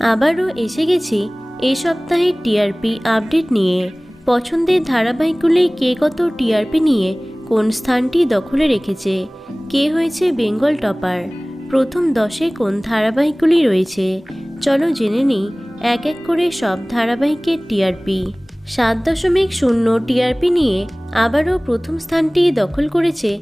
আবারও এসে গেছি এই সপ্তাহে টিআরপি আপডেট নিয়ে। পছন্দের ধারাবাহিকগুলি কে কত টিআরপি নিয়ে কোন স্থানটি দখলে রেখেছে? কে হয়েছে বেঙ্গল টপার? প্রথম দশে কোন ধারাবাহিকগুলি রয়েছে? চলো জেনে নিই, এক এক করে সব ধারাবাহিকের টিআরপি। সাত দশমিক শূন্য টিআরপি নিয়ে আবারও প্রথম স্থানটি দখল করেছে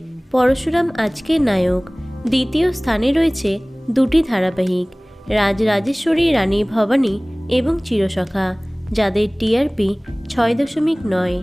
পরশুরাম আজকের নায়ক। দ্বিতীয় স্থানে রয়েছে দুটি ধারাবাহিক। রাজ রাজেশ্বরী, রানী ভবানী এবং চিরসখা, যাদের টিআরপি ছয় দশমিক নয়।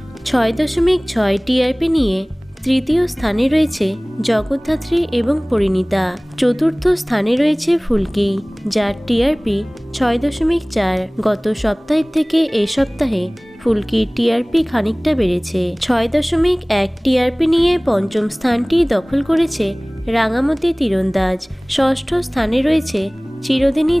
ছয় দশমিক ছয় টিআরপি নিয়ে তৃতীয় স্থানে রয়েছে জগদ্ধাত্রী এবং পরিণীতা। চতুর্থ স্থানে রয়েছে ফুলকি, যার টিআরপি ছয় দশমিক চার। গত সপ্তাহের থেকে এই সপ্তাহে ফুলকির টিআরপি খানিকটা বেড়েছে। ছয় দশমিক এক টিআরপি নিয়ে পঞ্চম স্থানটি দখল করেছে রাঙামতি তীরন্দাজ। ষষ্ঠ স্থানে রয়েছে চিরদিনই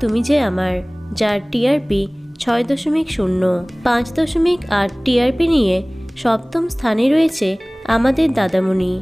তুমি যে আমার, যার টিআরপি ছয় দশমিক শূন্য, পাঁচ দশমিক আট টিআরপি নিয়ে সপ্তম স্থানে রয়েছে আমাদের দাদামণি,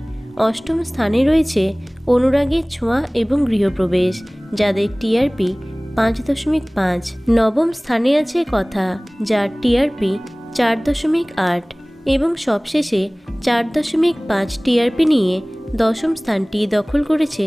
অষ্টম স্থানে রয়েছে অনুরাগের ছোঁয়া এবং গৃহপ্রবেশ, যাদের টিআরপি পাঁচ দশমিক পাঁচ। নবম স্থানে আছে কথা, যার টিআরপি চার দশমিক আট এবং সবশেষে চার দশমিক পাঁচ টিআরপি নিয়ে দশম স্থানটি দখল করেছে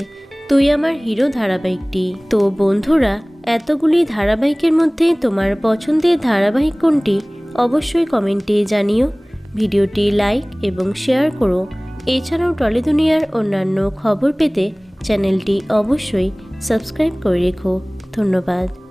তুই আমার হিরো ধারাবাহিকটি। তো বন্ধুরা, এতগুলি ধারাবাহিকের মধ্যে তোমার পছন্দের ধারাবাহিক কোনটি অবশ্যই কমেন্টে জানিও। ভিডিওটি লাইক এবং শেয়ার করো। এছাড়াও টলি দুনিয়ার অন্যান্য খবর পেতে চ্যানেলটি অবশ্যই সাবস্ক্রাইব করে রেখো। ধন্যবাদ।